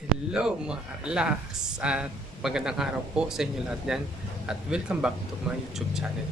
Hello mga relax at magandang araw po sa inyo lahat yan at welcome back to my YouTube channel.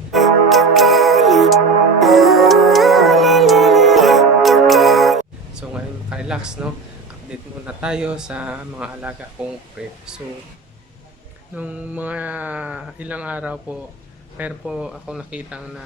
So ngayon mga relax no, update muna tayo sa mga alaga kong prep. So nung mga ilang araw po, meron po ako nakitang na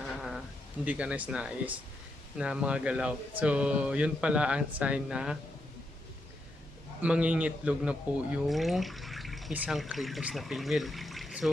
hindi ka nais nais na mga galaw. So yun pala ang sign na mangingitlog na po yung isang critters na female. So,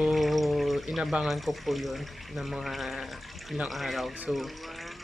inabangan ko po yun ng mga ilang araw. So,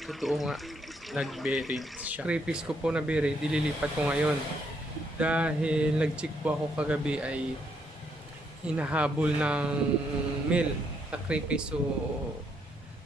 totoo nga, nag-buried siya. Creepies ko po na buried, dililipat ko ngayon. Dahil nag-check po ako kagabi ay hinahabol ng male na creepies. So,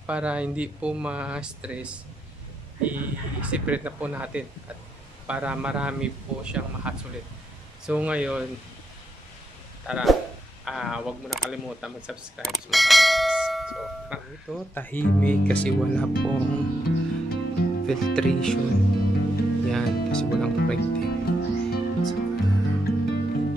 para hindi po ma-stress, i-separate na po natin at para marami po siyang mahatch ulit. So ngayon, tara, ah wag mo na kalimutan mag-subscribe sa So, ito, tahimik kasi wala pong filtration. Yan, kasi walang rating. So,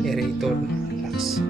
aerator, relax.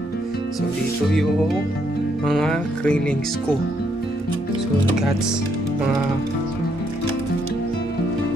So, dito yung mga krillings ko. So, cats, mga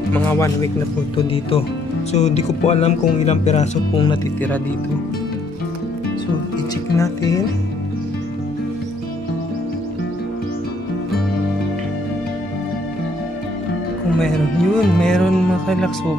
mga one week na po ito dito. So, di ko po alam kung ilang piraso pong natitira dito. So, i-check natin. Kung meron yun, meron mga po.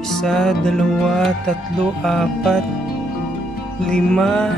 Isa, dalawa, tatlo, apat, lima,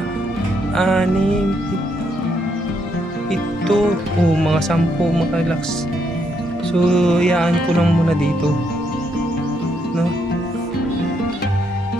anim, pit- pito, o mga sampu mga relax. So, yaan ko lang muna dito. No?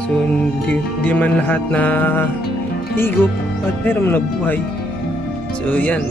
So, hindi, hindi man lahat na higop at meron na buhay. So, yan.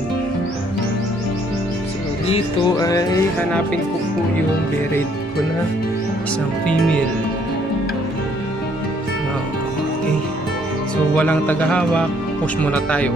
So, dito ay hanapin ko po yung buried ko na isang female. Ah, Okay. So, walang tagahawak. Push muna tayo.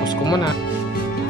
Push ko muna.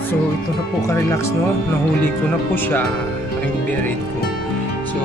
So, ito na po ka-relax, no? Nahuli ko na po siya. Ang buried ko. So,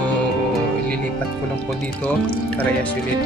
ililipat ko lang po dito. Parehas ulit.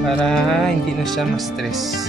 Para hindi na siya ma-stress.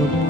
Thank you.